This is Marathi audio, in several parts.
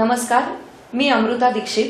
नमस्कार मी अमृता दीक्षित.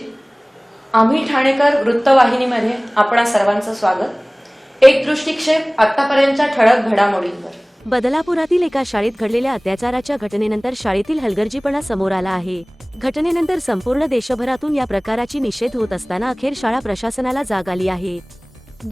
आम्ही ठाणेकर वृत्तवाहिनीमध्ये आपणा सर्वांचं स्वागत. एक दृष्टिक्षेप आतापर्यंतच्या ठळक घडामोडींवर. बदलापुरातील एका शाळेत घडलेल्या अत्याचाराच्या घटनेनंतर शाळेतील हलगर्जीपणा समोर आला आहे. घटनेनंतर संपूर्ण देशभरातून या प्रकाराची निषेध होत असताना अखेर शाळा प्रशासनाला जाग आली आहे.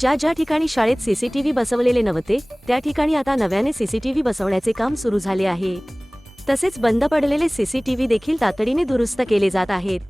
ज्या ज्या ठिकाणी शाळेत सीसीटीव्ही बसवलेले नव्हते त्या ठिकाणी आता नव्याने सीसीटीव्ही बसवण्याचे काम सुरू झाले आहे. तसेच बंद पडलेले सीसीटीव्ही देखील तातडीने दुरुस्त केले जात आहेत.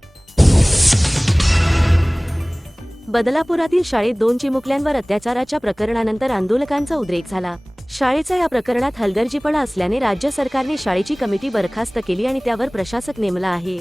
बदलापुरातील शाळेत दोन चिमुकल्यांवर अत्याचाराच्या प्रकरणानंतर आंदोलकांचा उद्रेक झाला. शाळेचा या प्रकरणात हलगर्जीपणा असल्याने राज्य सरकारने शाळेची कमिटी बरखास्त केली आणि त्यावर प्रशासक नेमला आहे.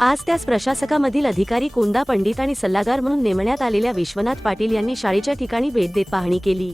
आज त्याच प्रशासकामधील अधिकारी कोंदा पंडित आणि सल्लागार म्हणून नेमण्यात आलेल्या विश्वनाथ पाटील यांनी शाळेच्या ठिकाणी भेट देत पाहणी केली.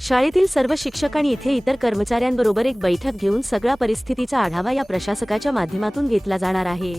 शाळेतील सर्व शिक्षक आणि इथे इतर कर्मचाऱ्यांबरोबर एक बैठक घेऊन सगळ्या परिस्थितीचा आढावा या प्रशासकाच्या माध्यमातून घेतला जाणार आहे.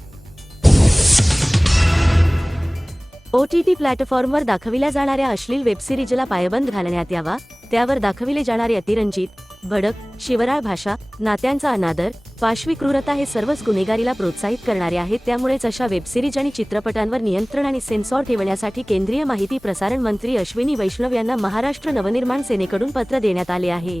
ओ टी टी प्लॅटफॉर्मवर दाखविल्या जाणाऱ्या अश्लील वेबसिरीजला पायबंद घालण्यात यावा त्यावर दाखविले जाणारे अतिरंजित भडक शिवराळ भाषा नात्यांचा अनादर पाशवी क्रूरता हे सर्वच गुन्हेगारीला प्रोत्साहित करणारे आहेत. त्यामुळेच अशा वेबसिरीज आणि चित्रपटांवर नियंत्रण आणि सेन्सॉर ठेवण्यासाठी केंद्रीय माहिती प्रसारण मंत्री अश्विनी वैष्णव यांना महाराष्ट्र नवनिर्माण सेनेकडून पत्र देण्यात आले आहे.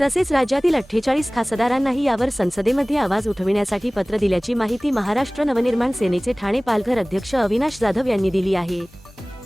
तसेच राज्यातील अठ्ठेचाळीस खासदारांनाही यावर संसदेमध्ये आवाज उठविण्यासाठी पत्र दिल्याची माहिती महाराष्ट्र नवनिर्माण सेनेचे ठाणे पालघर अध्यक्ष अविनाश जाधव यांनी दिली आहे.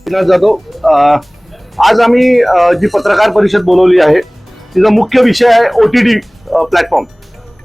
जाधव आज आम्ही जी पत्रकार परिषद बोलवली आहे तिचा मुख्य विषय आहे ओ टी प्लॅटफॉर्म.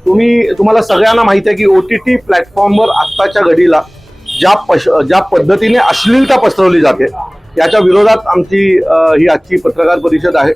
तुम्ही तुम्हाला सगळ्यांना माहिती आहे की ओ टी टी प्लॅटफॉर्मवर आत्ताच्या घडीला ज्या पश ज्या पद्धतीने अश्लीलता पसरवली जाते याच्या विरोधात आमची ही आजची पत्रकार परिषद आहे.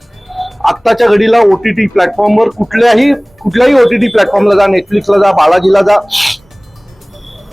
आत्ताच्या घडीला ओ टी टी प्लॅटफॉर्मवर कुठल्याही कुठल्याही ओ टी टी प्लॅटफॉर्मला जा नेटफ्लिक्सला जा बालाजीला जा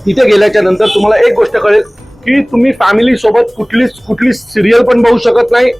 तिथे गेल्याच्यानंतर तुम्हाला एक गोष्ट कळेल की तुम्ही फॅमिली सोबत कुठली कुठली सिरियल पण बघू शकत नाही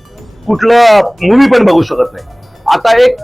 कुठलं मूवी पण बघू शकत नाही. आता एक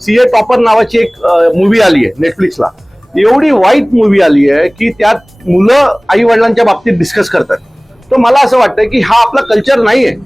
सी ए टॉपर नावाची एक मूवी आली आहे नेटफ्लिक्सला एवढी वाईट मूवी आली आहे की त्यात मुलं आई वडिलांच्या बाबतीत डिस्कस करतात. तर मला असं वाटतं की हा आपला कल्चर नाही आहे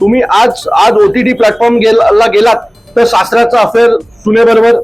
तुम्ही आज आज ओ टी टी प्लॅटफॉर्म गेला गेलात तर सासऱ्याचा अफेअर सुनेबरोबर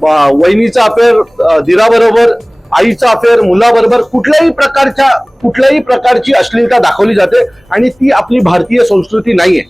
वहिनीचा अफेअर दिराबरोबर आईचा अफेअर मुलाबरोबर कुठल्याही प्रकारच्या कुठल्याही प्रकारची अश्लीलता दाखवली जाते आणि ती आपली भारतीय संस्कृती नाहीये.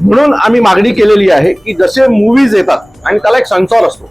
म्हणून आम्ही मागणी केलेली आहे की जसे मूवीज येतात आणि त्याला एक संसार असतो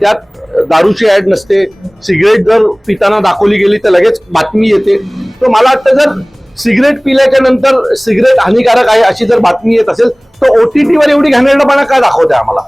त्यात दारूची ऍड नसते सिगरेट जर पिताना दाखवली गेली तर लगेच बातमी येते. तर मला वाटतं जर सिगरेट पिल्याच्या नंतर सिगरेट हानिकारक आहे अशी जर बातमी येत असेल तर ओटीटीवर एवढी घाणेरडपणा काय दाखवते आम्हाला?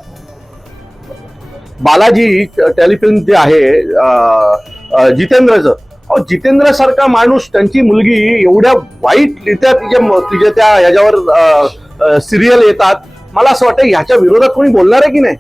बालाजी टेलिफिल्म जे आहे जितेंद्रचं जितेंद्र सारखा माणूस त्यांची मुलगी एवढ्या वाईट रित्या तिच्या तिच्या त्या ह्याच्यावर सिरियल येतात. मला असं वाटतं ह्याच्या विरोधात कोणी बोलणार आहे की नाही?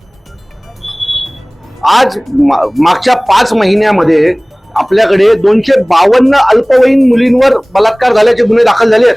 आज मागच्या पाच महिन्यामध्ये आपल्याकडे दोनशे बावन्न अल्पवयीन मुलींवर बलात्कार झाल्याचे गुन्हे दाखल झाले आहेत.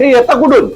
हे येता कुठून?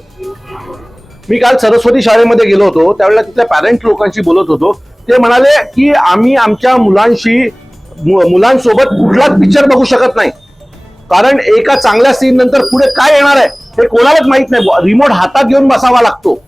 मी काल सरस्वती शाळेमध्ये गेलो होतो. त्यावेळेला तिथल्या पॅरेंट लोकांशी बोलत होतो. ते म्हणाले की आम्ही आमच्या मुलांशी मुलांसोबत कुठलाच पिक्चर बघू शकत नाही. कारण एका चांगल्या सीन नंतर पुढे काय येणार आहे? हे कोणालाच माहीत नाही. रिमोट हातात घेऊन बसावा लागतो.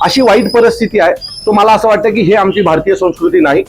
अशी वाईट परिस्थिती आहे. तो मला असं वाटतं की हे आमची भारतीय संस्कृती नाही.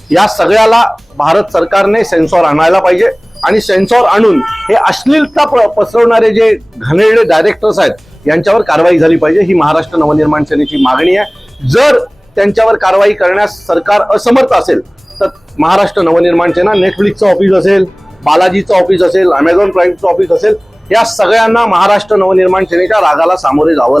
या सगळ्याला भारत सरकारने सेन्सॉर आणायला पाहिजे आणि सेन्सॉर आणून हे अश्लीलता प- पसरवणारे जे घाणेरडे डायरेक्टर्स आहेत यांच्यावर कारवाई झाली पाहिजे. ही महाराष्ट्र नवनिर्माण सेनेची मागणी आहे. जर त्यांच्यावर कारवाई करण्यास सरकार असमर्थ असेल तर महाराष्ट्र नवनिर्माण सेना नेटफ्लिक्सचं ऑफिस असेल बालाजीचं ऑफिस असेल अमेझॉन प्राईमचं ऑफिस असेल या सगळ्यांना महाराष्ट्र नवनिर्माण सेनेच्या रागाला सामोरे जावं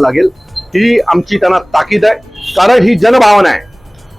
लागेल. ही आमची त्यांना ताकीद आहे. कारण ही जनभावना आहे.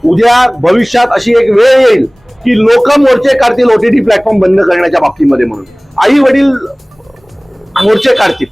उद्या भविष्यात अशी एक वेळ येईल की लोक मोर्चे काढतील ओटीटी प्लॅटफॉर्म बंद करण्याच्या बाबतीमध्ये म्हणून. आई वडील मोर्चे काढतील.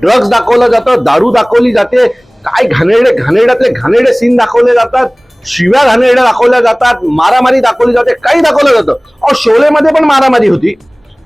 ड्रग्ज दाखवलं जातं दारू दाखवली जाते काय घाणेरडे घाणेरड्यातले घाणेरडे सीन दाखवले जातात शिव्या घाणेरड्या दाखवल्या जातात मारामारी दाखवली जाते काही दाखवलं जातं. अहो शोलेमध्ये पण मारामारी होती.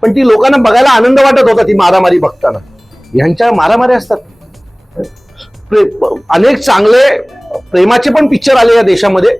पण ती लोकांना बघायला आनंद वाटत होता ती मारामारी बघताना. यांच्या मारामारी असतात. प्रे- अनेक चांगले प्रेमाचे पण पिक्चर आले या देशामध्ये.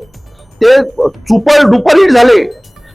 ते चुपर डुपर हिट झाले.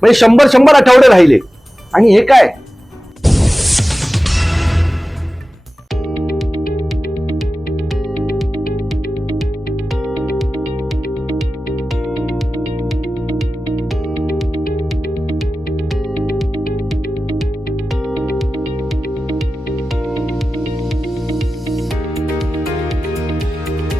म्हणजे शंभर शंभर आठवडे राहिले. आणि हे काय?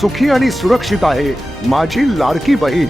सुखी आणि सुरक्षित आहे माझी लाडकी बहीण.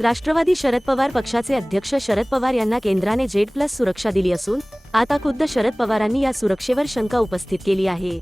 राष्ट्रवादी शरद पवार पक्षाचे अध्यक्ष शरद पवार यांना केंद्राने जेड प्लस सुरक्षा दिली असून आता खुद्द शरद पवारांनी या सुरक्षेवर शंका उपस्थित केली आहे.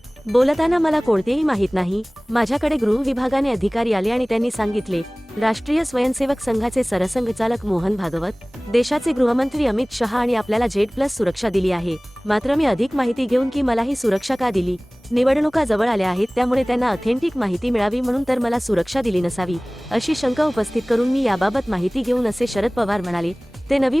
बोलताना मला कोणतेही माहीत नाही. माझ्याकडे गृह विभागाने अधिकारी आले आणि त्यांनी सांगितले राष्ट्रीय स्वयंसेवक संघाचे सरसंघचालक मोहन भागवत देशाचे गृहमंत्री अमित शहा आणि आपल्याला जेड प्लस सुरक्षा दिली आहे. मात्र मी अधिक माहिती घेऊन की मला ही सुरक्षा का दिली? निवडणुका जवळ आल्या आहेत त्यामुळे त्यांना अथेंटिक माहिती मिळावी म्हणून तर मला सुरक्षा दिली नसावी. अशी शंका उपस्थित करून मी याबाबत माहिती घेऊन असे शरद पवार म्हणाले ते नवी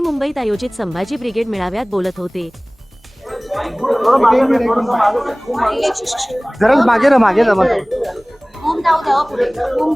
मुंबईत आयोजित संभाजी ब्रिगेड मेळाव्यात बोलत होते. जरा मागे ना मागे ना मग. ओम धाव धावा पुढे ओम.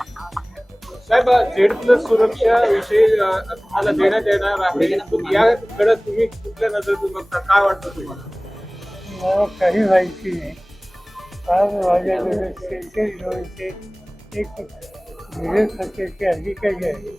साहेब झेड प्लस सुरक्षा विषयी तुम्हाला देण्यात येणार आहे. याकडे तुम्ही कुठल्या नजरेतून बघता? काय वाटतं तुम्हाला? मला काही माहिती नाही. आज गव्हर्नमेंटचे एक वेगळे खात्याचे अधिकारी आहेत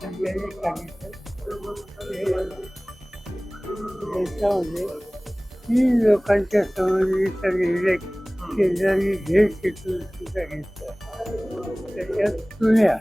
त्यांनी सांगितलं की देशामध्ये तीन लोकांच्या समजुतीचा निर्णय केंद्राने घेत सुद्धा घेतला त्याच्यात पुण्या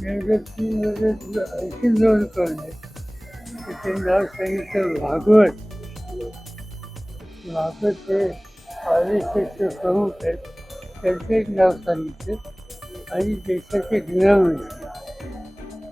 नेमकं तीनमध्ये आणखी दोन कळले त्याचे नाव सांगितलं भागवत भागवत हे आदिशेचे प्रमुख आहेत. त्यांचं नाव सांगितलं. आणि देशाचे गृहमंत्री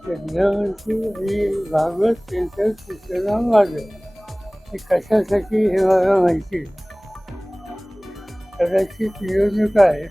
ते गृहमंत्री आणि भागवत त्यांचं तिसरं नाव माझं हे कशासाठी हे मला माहिती कदाचित निवडणूक आहे.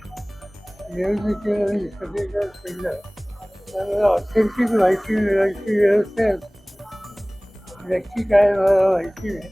निवडणुकीला मी सगळीकडे फिरलं त्यामुळे ऑथेंटिक माहिती मिळायची व्यवस्था आहे. नक्की काय मला माहिती नाही.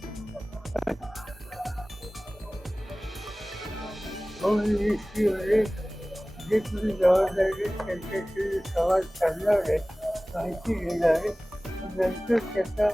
दोन जे तुम्ही जबाबदारी त्यांच्याशी संवाद साधणार आहे माहिती घेणार आहे. नंतर त्याचा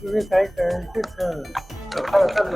पुढे काय करायचं ठरवलं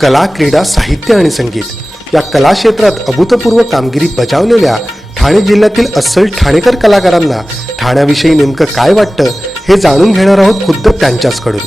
कला क्रीडा साहित्य आणि संगीत या कला क्षेत्रात अभूतपूर्व कामगिरी बजावलेल्या ठाणे जिल्ह्यातील अस्सल ठाणेकर कलाकारांना ठाण्याविषयी नेमकं काय वाटतं हे जाणून घेणार आहोत खुद्द त्यांच्याचकडून.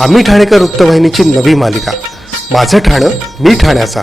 आम्ही ठाणेकर वृत्तवाहिनीची नवी मालिका. माझं ठाणं मी ठाण्याचा.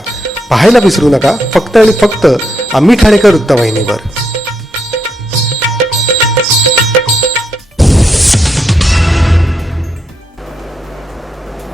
पाहायला विसरू नका फक्त आणि फक्त आम्ही ठाणेकर वृत्तवाहिनीवर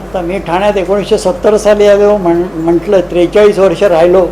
आता मी ठाण्यात एकोणीसशे सत्तर साली आलो म्हण म्हटलं त्रेचाळीस वर्ष राहिलो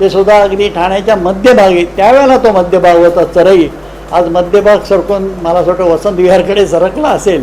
ते सुद्धा अगदी ठाण्याच्या मध्यभागी त्यावेळेला तो मध्यभाग होता चरई. आज मध्यभाग सरकून मला असं वाटतं वसंत विहारकडे सरकला असेल.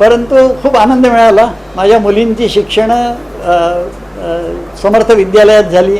परंतु खूप आनंद मिळाला. माझ्या मुलींची शिक्षणं समर्थ विद्यालयात झाली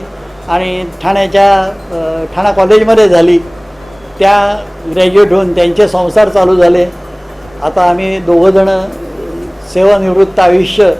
आणि ठाण्याच्या ठाणा कॉलेजमध्ये झाली. त्या ग्रॅज्युएट होऊन त्यांचे संसार चालू झाले. आता आम्ही दोघंजणं सेवानिवृत्त आयुष्य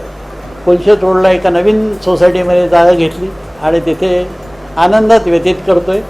कोलशेत रोडला एका नवीन सोसायटीमध्ये जागा घेतली आणि तिथे आनंदात व्यतीत करतो आहे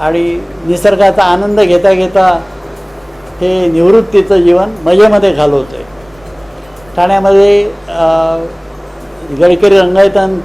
आणि निसर्गाचा आनंद घेता घेता हे निवृत्तीचं जीवन मजेमध्ये घालवतं आहे ठाण्यामध्ये गडकरी रंगायतन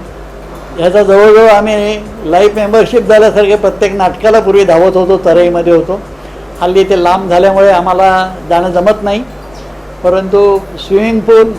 ह्याचा जवळजवळ आम्ही लाईफ मेंबरशिप झाल्यासारखे प्रत्येक नाटकाला पूर्वी धावत होतो तरईमध्ये होतो. हल्ली ते लांब झाल्यामुळे आम्हाला जाणं जमत नाही. परंतु स्विमिंग पूल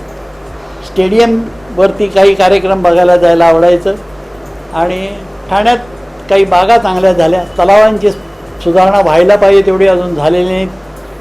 स्टेडियमवरती काही कार्यक्रम बघायला जायला आवडायचं. आणि ठाण्यात काही बागा चांगल्या झाल्या. तलावांची सुधारणा व्हायला पाहिजे तेवढी अजून झालेली नाही.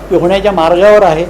ती होण्याच्या मार्गावर आहे.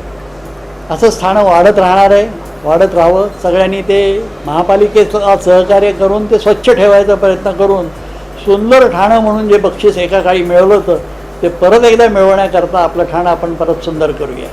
असं ठाणं वाढत राहणार आहे. वाढत राहावं. सगळ्यांनी ते महापालिकेचं सहकार्य करून ते स्वच्छ ठेवायचा प्रयत्न करून सुंदर ठाणं म्हणून जे बक्षीस एका काळी मिळवलं होतं ते परत एकदा मिळवण्याकरता आपलं ठाणं आपण परत सुंदर करूया.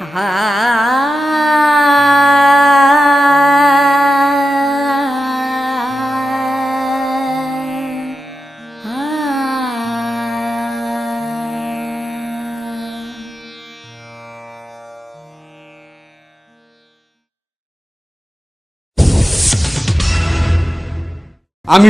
आम्ही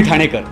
ठाणेकर.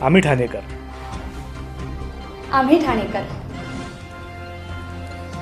आम्ही ठाणेकर. आम्ही ठाणेकर.